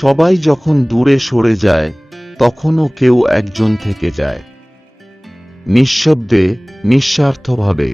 সবাই যখন দূরে সরে যায় তখনও কেউ একজন থেকে যায়। নিঃশব্দে নিঃস্বার্থভাবে।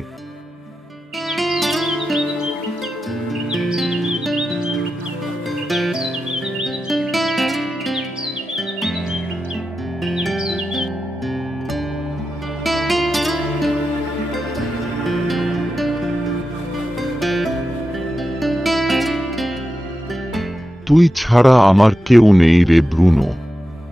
তুই ছাড়া আমার কেউ নেই রে ব্রুনো।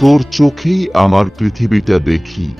তোর চোখেই আমার পৃথিবীটা দেখি।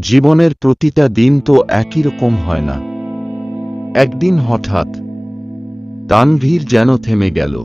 জীবনের প্রতিটা দিন তো একই রকম হয় না। একদিন হঠাৎ তানভীর যেন থেমে গেল।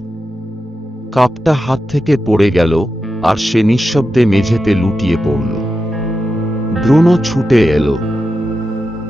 কাপটা হাত থেকে পড়ে গেল আর সে নিঃশব্দে মেঝেতে লুটিয়ে পড়ল। ব্রুনো ছুটে এলো।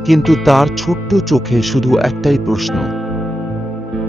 কিন্তু তার ছোট্ট চোখে শুধু একটাই প্রশ্ন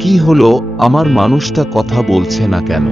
কি হলো? আমার মানুষটা কথা বলছে না কেন?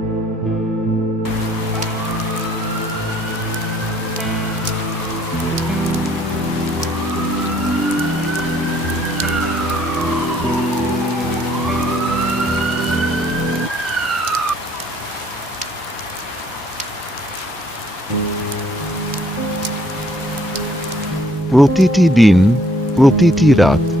প্রতিটি দিন প্রতিটি রাত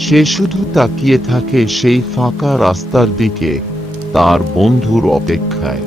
সে শুধু তাকিয়ে থাকে সেই ফাঁকা রাস্তার দিকে, তার বন্ধুর অপেক্ষায়।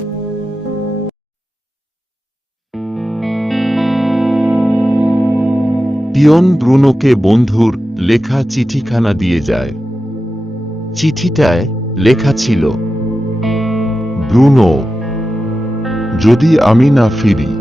পিয়ন ব্রুনোকে বন্ধুর লেখা চিঠিখানা দিয়ে যায়। চিঠিটায় লেখা ছিল, ব্রুনো, যদি আমি না ফিরি,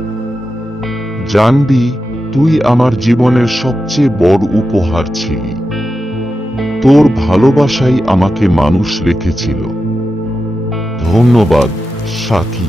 জানবি তুই আমার জীবনের সবচেয়ে বড় উপহার ছিলি। তোর ভালোবাসাই আমাকে মানুষ রেখেছিল। ধন্যবাদ, সাথী।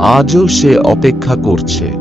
আজও সে অপেক্ষা করছে।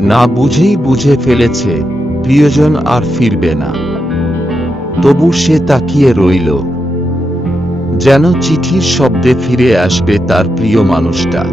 না বুঝেই বুঝে ফেলেছে, প্রিয়জন আর ফিরবে না। তবু সে তাকিয়ে রইল। যেন চিঠির শব্দে ফিরে আসবে তার প্রিয় মানুষটা।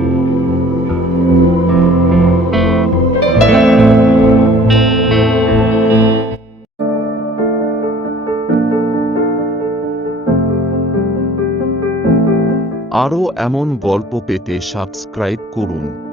আরও এমন গল্প পেতে সাবস্ক্রাইব করুন।